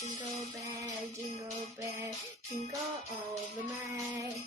jingle bell, jingle bell, jingle all the way.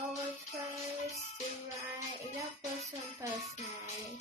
Our first to ride up for some personal.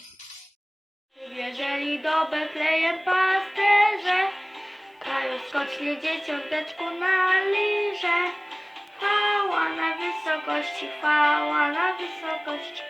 Przywieżeli do Betlejem pasterze, kraju skocznie dzieciąteczku na liże. Chwała na wysokości, chwała na wysokości,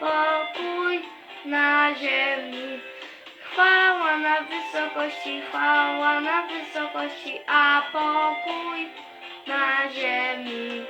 pokój na ziemi. Chwała na wysokości, chwała na wysokości, a pokój na ziemi.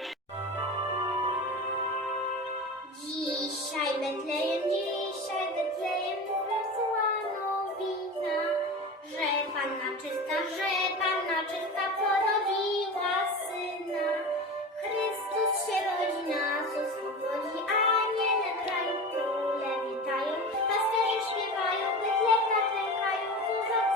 Dzisiaj Betlejem, dzisiaj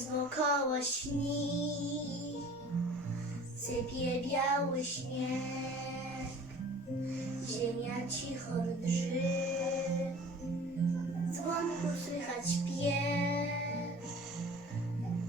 Wokoło śni, sypie biały śnieg, ziemia cicho drży, dzwonku słychać śpiew,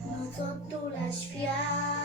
noc otula świat,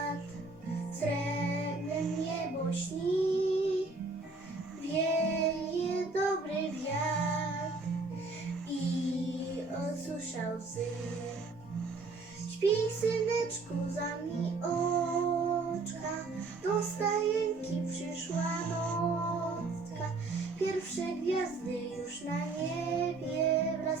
Pierwsze gwiazdy już na niebie wraz,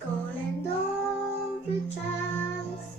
kolędowy czas.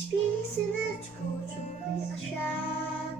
Śpij, syneczku, czuj świat,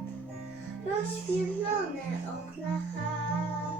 rozświetlone okna chat.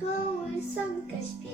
Kołysankę śpiewa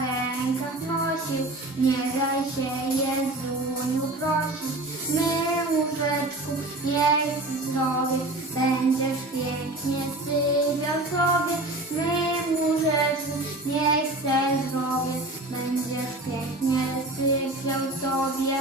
rękach nosił, nie daj się Jezuniu prosić. My łóżeczku niech zdrowie, będziesz pięknie sypiał sobie. My łóżeczku niech se zdrowie, będziesz pięknie sypiał sobie.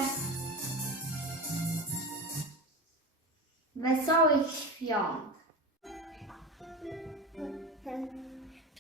Wesołych świąt!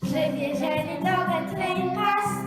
Przywiezieli do Betlejem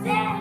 pasterze,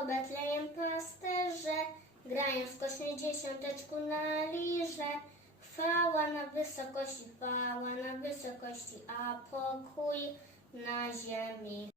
do Betlejem pasterze, grają skocznie dziesiąteczku na liże. Chwała na wysokości, chwała na wysokości, a pokój na ziemi.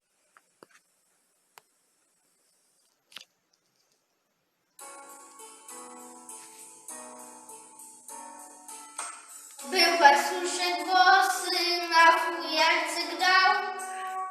Był pasuszek włosy, na fujarce grał,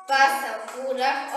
pasał w górach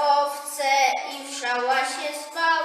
owce i w szałasie spał.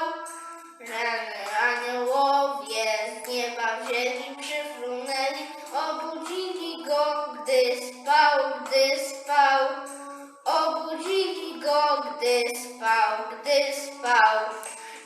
Rany aniołowie z nieba wzięli, przyfrunęli, obudzili go, gdy spał, gdy spał. Obudzili go, gdy spał, gdy spał.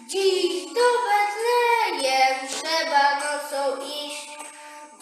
Dziś do Betlejem trzeba nocą iść,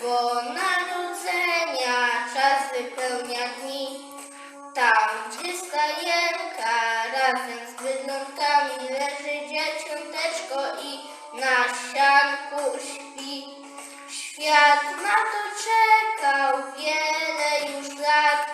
bo narodzenia czas wypełnia dni. Tam, gdzie stajenka razem z bydlątkami leży dzieciąteczko i na sianku śpi. Świat na to czekał wiele już lat.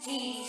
Dziś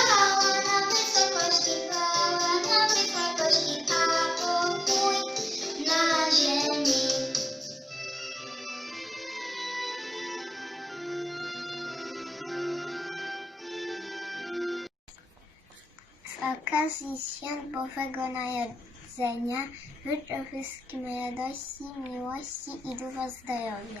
Okazji Świąt Bożego Narodzenia życzę wszystkim radości, miłości i dużo zdrowia.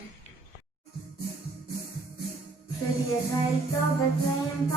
Przybierzeli do Betlejem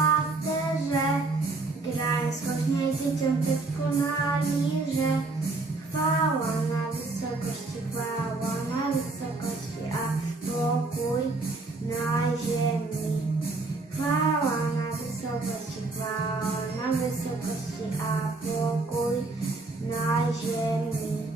ziemi.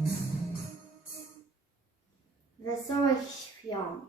Wesołych świąt!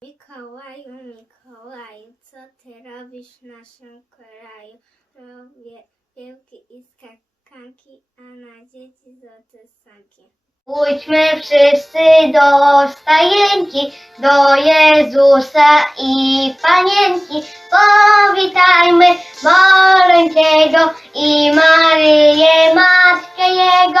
Mikołaju, Mikołaju, co ty robisz w naszym kraju? Robię piłki i skakanki, a na dzieci złote sanki. Pójdźmy wszyscy do stajenki, do Jezusa i Panienki. Powitajmy maleńkiego i Maryję, Matkę Jego.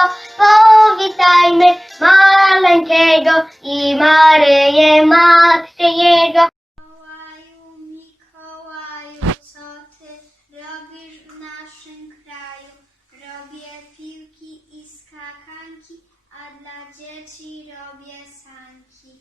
Powitajmy maleńkiego i Maryję, Matkę Jego. Mikołaju, Mikołaju, co ty robisz w naszym kraju? Robię piłki i skakanki, a dla dzieci robię sanki.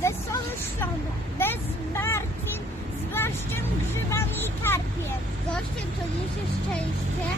Wesoły świąt, bez martwień, z gościem, grzybami i karpiem. Gościem to niesie szczęście,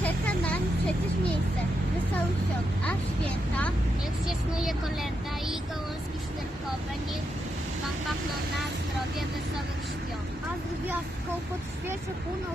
czeka nam przecież miejsce. Wesoły świąt, a święta, niech się snuje kolenda i gałązki świerkowe, niech wam pachną na zdrowie wesołych świąt. A z gwiazdką pod świecie płyną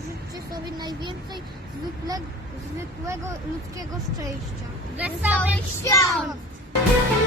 jasno, życzcie sobie najwięcej zwykłego, zwykłego ludzkiego szczęścia. Wesołych świąt!